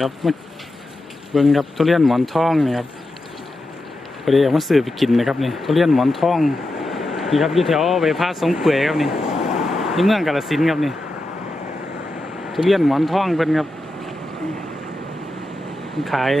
ครับมาเบิ่งครับทุเรียนหมอนทองนี่ครับพอดีเอามาซื้อไปกินนะครับนี่ทุเรียนหมอนทองนี่ครับอยู่แถวใบพาสงเปื่อยครับนี่ที่เมืองกาฬสินครับนี่ทุเรียนหมอนทองเป็นครับขาย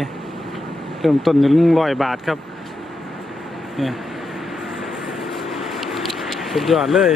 เริ่มต้นอยู่ร้อยบาทครับเนี่ยสุดยอดเลย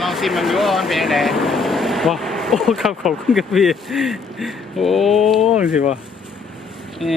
ลองซิมมันดูว่ามันเป็นยังไง ว้าโอ้ครับขอบคุณครับพี่ โอ้สิวะแหม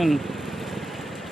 มัน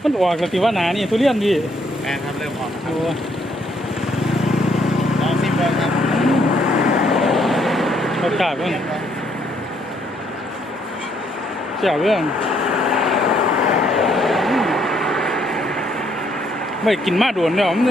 มันออกแล้วติว่าหนานี่ทุเรียนพี่แม่ครับเริ่มออกครัโอ้บลองซิมเลยครับเขากาบเรื่องเจ้าเรื่องอืมไม่กินมาโดวนเนี่ยมันเ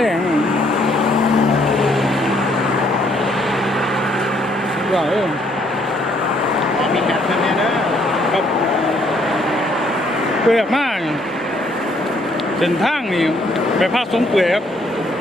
นี่ยว่าเออพอมีแคปชั่นเนี่ยนะครับเปลือกมากเส้นทางนี่ไปภาคสงเปื่อยครับ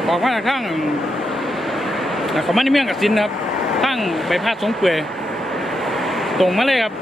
ออกมาจากทางนะเขามาในเมืองกับสินนะครับทางไปภาคสงเปื่อยตรงมาเลยครับ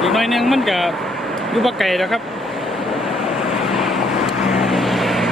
อีกหน่อยหนึงมันก็อยูบะไก่แล้วครับ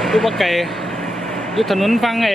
อยูบะไก่อยูถนนฟังไอ้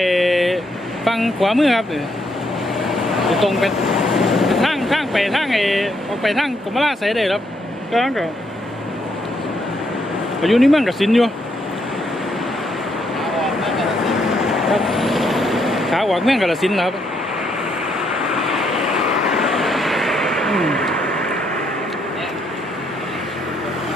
ฟังขวามือครับ อยู่ตรงไปทางทางไปทางไอ้ออกไปทางกรมราชใสได้ครับก็นั่นก็อายุนี่มันกับสินอยู่เอาออกมากับขาออกเมืองกาฬสินนะครับ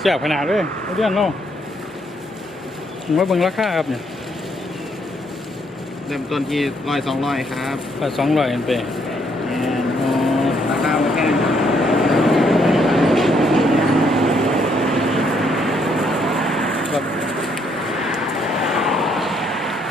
เสียบขนาดเลยเอาเรื่องเนาะ ผมว่าเบิ่งราคาครับเนี่ยเริ่มต้นที่ร้อยสองร้อยครับก็สองร้อยเอ็นไปอืมอ๋อราคาโอเคครับ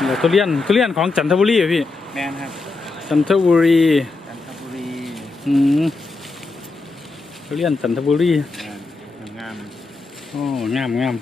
เดี๋ยวทุเรียนทุเรียนของจันทบุรีอะพี่ แมนครับจันทบุรี จันทบุรีอืมทุเรียนจันทบุรี งามงาม โอ้ งามงาม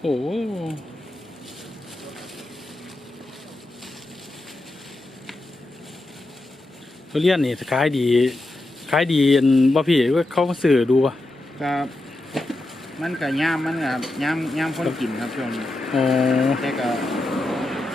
โอ้โหทุเรียนนี่ขายดีขายดีอันบ่พี่ว่าเขามาซื้อดูป่ะก็มันก็ย่ามมันก็ย่ามย่ามคนกินครับช่วงนี้โอ้แต่ก็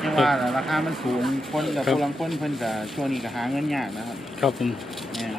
ยังว่าล่ะราคามันสูงคนกับครับผู้ลังคนเพิ่นก็ช่วงนี้ก็หาเงินยากนะครับ ครับผมเนี่ย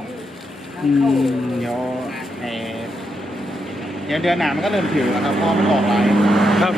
อืมเดี๋ยวไอ้ เดี๋ยวเดือนหน้ามันก็เริ่มถือแล้วครับเพอมันออกหลายครับ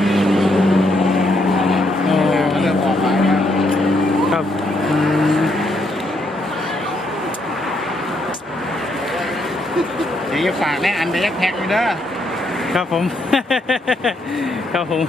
โอ้มันเริ่มออกหลายแล้วครับอืมเดี๋ยวจะฝากแน่อันเดียวจะแพ็คอยู่เด้อครับผม ครับผม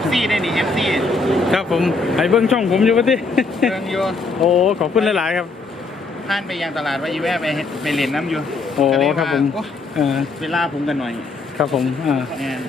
FC ได้นี่ FC ครับผมให้เบิ้งช่องผมอยู่ปะติเรื่องอยู่โอ้ ขอบคุณหลาย ๆ ครับ ผ่านไปยังตลาดว่าอีแวะไปเฮ็ดไปเล่นน้ำอยู่โอ้ก็เลยครับว่าผมโอ้เออเวลาผมกันหน่อยครับผมอ่าแม่น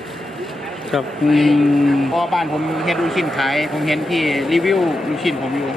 ครับอืมเพราะบ้านผมเฮ็ดลูกชิ้นขาย ผมเห็นพี่รีวิวลูกชิ้นผมอยู่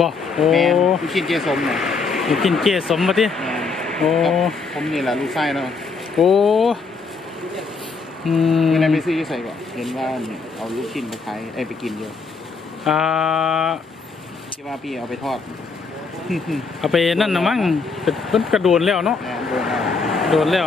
บ่โอ้แม่นลูกชิ้นเจสมเนี่ยอยู่กินเกสมปะติแม่นโอ้ผมนี่แหละลูกไส้เนาะโอ้อืมไม่ได้ไปซื้อที่ใส่ก่อนเห็นว่าเอาลูกชิ้นไปขายเอ้ยไปกินอยู่อ่าคิดว่าพี่เอาไปทอด เอาไปนั่นนะมั้งเป็นเป็นกระโดนแล้วเนาะแม่นโดนเอาโดนแล้ว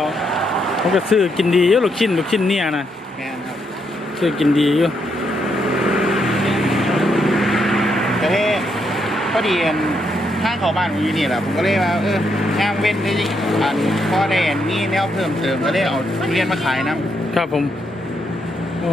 ผมก็ซื้อกินดีอยู่ลูกชิ้นลูกชิ้นเนี่ยนะแม่นครับซื้อกินดีอยู่แต่ที่พอดีอันทางเข้าบ้านผมอยู่นี่แหละผมก็เลยว่าเอองามเว้นได้อันพอได้อันนี้แนวเพิ่มเติมก็เลยเอาทุเรียนมาขายน้ำครับผมโอ้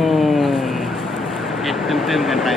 เด็ดตึมๆกันไป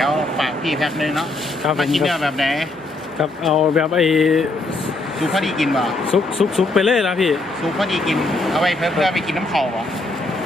ดี๋ยวฝากพี่แพ็คนึงเนาะครับผมามกินคเนื้รัอบแบบไหนครับเอาแบบไอ้สุกพอดีกินบ่ซุกซุกซุกไปเลยนะพี่ สุกพอดีกิน เอาไว้เพื่อเพื่อไปกินน้ำเข่าบ่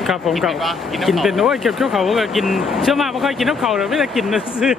ครับผมกินกับเป็นปะกิกินนน้ำเป็นเข่า โอ้ยเก็บเขี้ยวเขาก็กินเชื่อมากไม่ค่อยกินน้ำเขาเลยไม่ได้กินนะซื้อ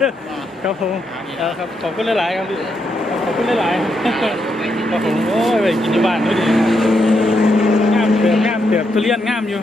ครับผมอ่านี่เออครับขอบคุณหลายๆครับพี่ขอบคุณหลายๆครับผมโอ้ยไปกินที่บ้านด้วยดีงามเตือบงามเตือบทุเรียนงามอยู่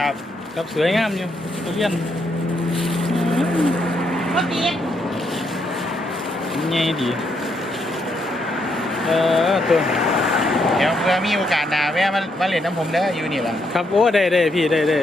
ครับ ครับสวยงามอยู่ทุเรียน ใหญ่ดี เออตัวเดี๋ยวเพื่อมีโอกาสหนาแวะมามาเล่นน้ำผมเด้ออยู่นี่แหละครับโอ้ได้ได้พี่ได้ได้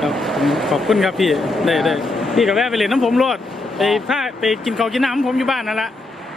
ครับผมขอบคุณครับพี่ได้ได้พี่ก็แวะไปเล่นน้ำผมโลดไปพาไปกินข้าวกินน้ำผมอยู่บ้านนั่นละ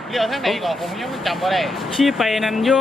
เลี้ยวทางไหนก่อนผมยังจำบ่ได้ขี่ไปนั่นโย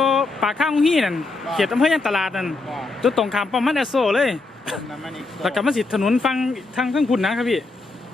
ปากข้างฮี่นั่นเขตอำเภอยังตลาดนั่นก็จุดตรงข้ามปั๊มมันแอสโซเลยคนน้ำมันอีกแล้วก็มาสิถนนฟังทางทั้งพุ่นนะครับพี่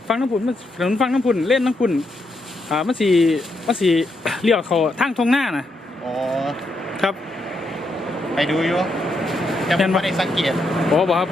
ฟังทั้งพุ่นมันถนนฟังทั้งพุ่นเล่นทั้งพุ่นอ่ามันสีมันสีเลี้ยวเขาทางทงหน้าน่ะอ๋อครับ ไปดูอยู่แต่ผแม่มนบ่ไม่ได้สังเกตโอ้บอกครับ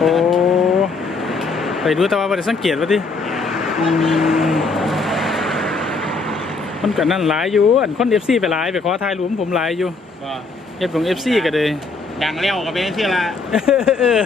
โอ้ไปดูแต่ว่าบ่ได้สังเกตว่าติอืมมันก็นั่นหลายอยู่อันคนเอฟซีไปหลายไปขอถ่ายรูปผมหลายอยู่ก็เอฟของเอฟซีก็เลยดังเลี้ยวก็เป็นที่ละเออ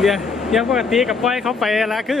เรื่อง เรื่องปกติกับปล่อยเขาไปละคือ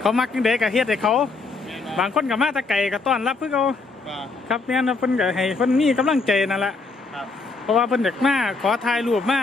เขามักจังไดก็เฮ็ดให้เขา บางคนก็มาแตะไก่ก็ต้อนรับเพื่อเขาก็ครับเนี่ยนะเพิ่นก็ให้เพิ่นมีกำลังใจนั่นแหละครับเพราะว่าเพิ่นอยากมาขอถ่ายรูปมา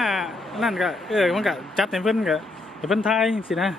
นั่นก็เออมันก็จัดให้เพิ่นก็ให้เพิ่นถ่ายสินะ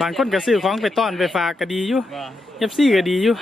บางคนก็ซื้อของไปต้อนไปฝากก็ดีอยู่ก็เอฟซีก็ดีอยู่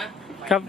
ครับ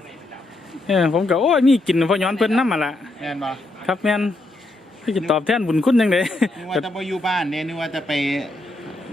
เออผมก็โอ้ยมีกินเพราะย้อนเพิ่นนำมาละแม่นบ่ครับแม่นให้กินตอบแทนบุญคุณจังได๋นึกว่าจะไปอยู่บ้านเนี่ยนึกว่าจะไป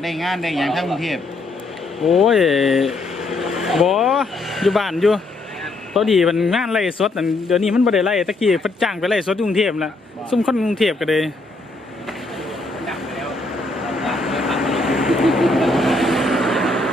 ได้งานได้อย่างทั้งกรุงเทพโอ้ยบ่อยู่บ้านอยู่พอดีมันงานไล่สดนั่นเดี๋ยวนี้มันบ่ได้ไล่ตะกี้เพิ่นจ้างไปไล่สดอยู่กรุงเทพล่ะซุ่มคนกรุงเทพก็เลย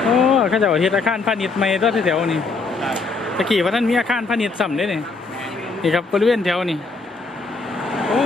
โอ้เขาเจ้าเฮ็ดอาคารพาณิชย์ใหม่ตัวแถวๆนี่ครับตะกี้ว่าท่านมีอาคารพาณิชย์ซ้ำเด้นี่นี่ครับบริเวณแถวนี่โอ้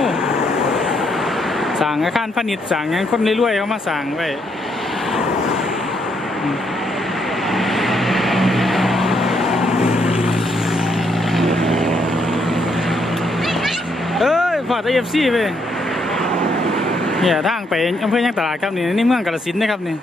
สร้างอาคารพาณิชย์สร้างหยังคนรวยๆเขามาสร้างไว้อืม เอ้ยฝาดเอฟซีไปเนี่ยทางไปอำเภอยังตลาดครับนี่นี่เมืองกาฬสินธุ์นะครับนี่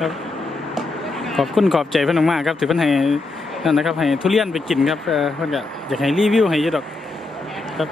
ครับขอบคุณขอบใจเพื่อนมากครับถือเพื่อนให้นั่นนะครับให้ทุเรียนไปกินครับเออเพื่อนก็อยากให้รีวิวให้เยอะดอกครับ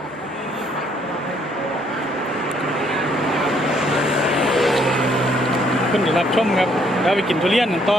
เพื่อนได้รับชมครับแล้วไปกินทุเรียนต่อ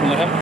นี่แหละครับ